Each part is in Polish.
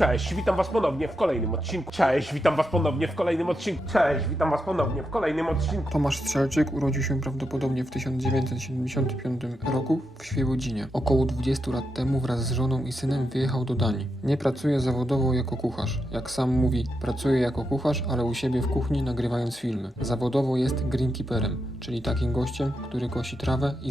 Cześć, witam was ponownie w kolejnym odcinku. Cześć, witam was ponownie w kolejnym odcinku. Cześć, witam was ponownie w kolejnym odcinku. Tomasz Strzelczyk urodził się prawdopodobnie w 1975 roku w Świebodzinie. Około 20 lat temu wraz z żoną i synem wyjechał do Danii. Nie pracuje zawodowo jako kucharz. Jak sam mówi, pracuje jako kucharz, ale u siebie w kuchni nagrywając filmy. Zawodowo jest greenkeeperem, czyli takim gościem, który kosi trawę i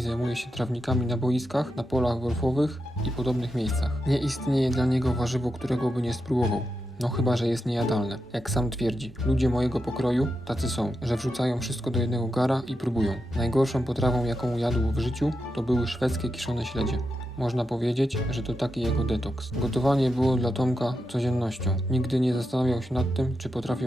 zajmuje się trawnikami na boiskach, na polach golfowych i podobnych miejscach. Nie istnieje dla niego warzywo, którego by nie spróbował. No chyba, że jest niejadalne. Jak sam twierdzi, ludzie mojego pokroju tacy są, że wrzucają wszystko do jednego gara i próbują. Najgorszą potrawą, jaką jadł w życiu, to były szwedzkie kiszone śledzie. Można powiedzieć, że to taki jego detoks. Gotowanie było dla Tomka codziennością. Nigdy nie zastanawiał się nad tym, czy potrafi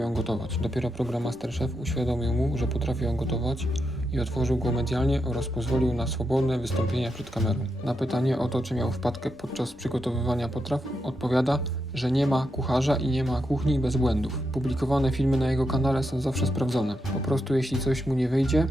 on gotować. Dopiero program Masterchef uświadomił mu, że potrafi on gotować i otworzył go medialnie oraz pozwolił na swobodne wystąpienia przed kamerą. Na pytanie o to, czy miał wpadkę podczas przygotowywania potraw, odpowiada, że nie ma kucharza i nie ma kuchni bez błędów. Publikowane filmy na jego kanale są zawsze sprawdzone. Po prostu jeśli coś mu nie wyjdzie,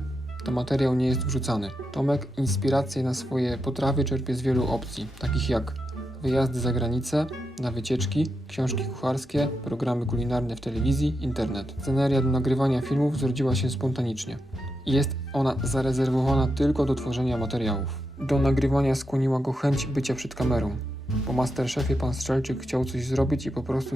to materiał nie jest wrzucany. Tomek inspiracje na swoje potrawy czerpie z wielu opcji, takich jak wyjazdy za granicę, na wycieczki, książki kucharskie, programy kulinarne w telewizji, internet. Sceneria do nagrywania filmów zrodziła się spontanicznie jest ona zarezerwowana tylko do tworzenia materiałów. Do nagrywania skłoniła go chęć bycia przed kamerą. Po Masterchefie pan Strzelczyk chciał coś zrobić i po prostu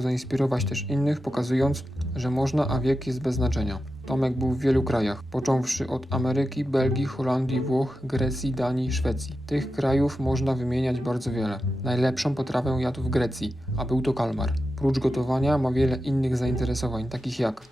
zainspirować też innych, pokazując, że można, a wiek jest bez znaczenia. Tomek był w wielu krajach, począwszy od Ameryki, Belgii, Holandii, Włoch, Grecji, Danii, Szwecji. Tych krajów można wymieniać bardzo wiele. Najlepszą potrawę jadł w Grecji, a był to kalmar. Prócz gotowania ma wiele innych zainteresowań, takich jak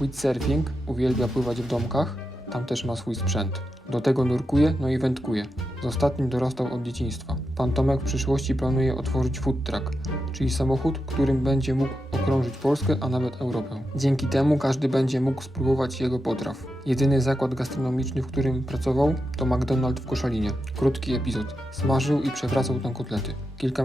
windsurfing, uwielbia pływać w domkach, tam też ma swój sprzęt. Do tego nurkuje, no i wędkuje. Z ostatnim dorastał od dzieciństwa. Pan Tomek w przyszłości planuje otworzyć food truck, czyli samochód, którym będzie mógł okrążyć Polskę, a nawet Europę. Dzięki temu każdy będzie mógł spróbować jego potraw. Jedyny zakład gastronomiczny, w którym pracował, to McDonald's w Koszalinie. Krótki epizod. Smażył i przewracał tam kotlety. Kilka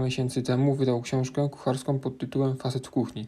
miesięcy temu wydał książkę kucharską pod tytułem Facet w kuchni,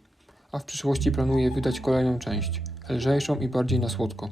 a w przyszłości planuje wydać kolejną część, lżejszą i bardziej na słodko.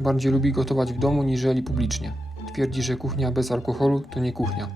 Bardziej lubi gotować w domu niżeli publicznie. Twierdzi, że kuchnia bez alkoholu to nie kuchnia.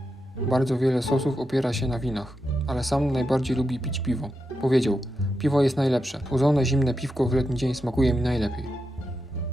Bardzo wiele sosów opiera się na winach, ale sam najbardziej lubi pić piwo. Powiedział, piwo jest najlepsze. Chłodzone zimne piwko w letni dzień smakuje mi najlepiej.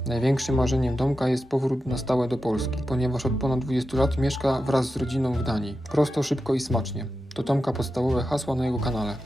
Największym marzeniem Tomka jest powrót na stałe do Polski, ponieważ od ponad 20 lat mieszka wraz z rodziną w Danii. Prosto, szybko i smacznie. To Tomka podstawowe hasła na jego kanale.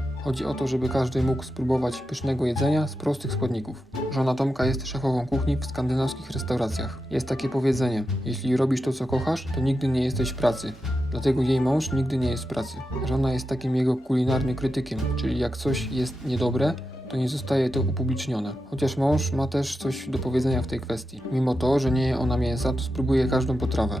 Chodzi o to, żeby każdy mógł spróbować pysznego jedzenia z prostych składników. Żona Tomka jest szefową kuchni w skandynawskich restauracjach. Jest takie powiedzenie: jeśli robisz to, co kochasz, to nigdy nie jesteś w pracy. Dlatego jej mąż nigdy nie jest w pracy. Żona jest takim jego kulinarnym krytykiem, czyli jak coś jest niedobre, to nie zostaje to upublicznione. Chociaż mąż ma też coś do powiedzenia w tej kwestii. Mimo to, że nie je ona mięsa, to spróbuje każdą potrawę.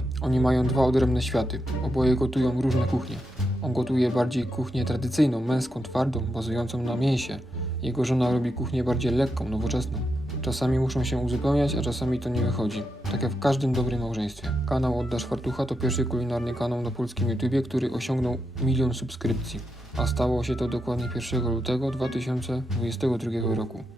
Oni mają dwa odrębne światy. Oboje gotują różne kuchnie. On gotuje bardziej kuchnię tradycyjną, męską, twardą, bazującą na mięsie. Jego żona robi kuchnię bardziej lekką, nowoczesną. Czasami muszą się uzupełniać, a czasami to nie wychodzi. Tak jak w każdym dobrym małżeństwie. Kanał Oddasz Fartucha to pierwszy kulinarny kanał na polskim YouTubie, który osiągnął milion subskrypcji. A stało się to dokładnie 1 lutego 2022 roku.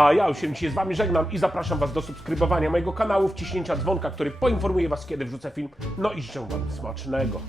A ja już się dzisiaj z wami żegnam i zapraszam was do subskrybowania mojego kanału, wciśnięcia dzwonka, który poinformuje was kiedy wrzucę film. No i życzę wam smacznego.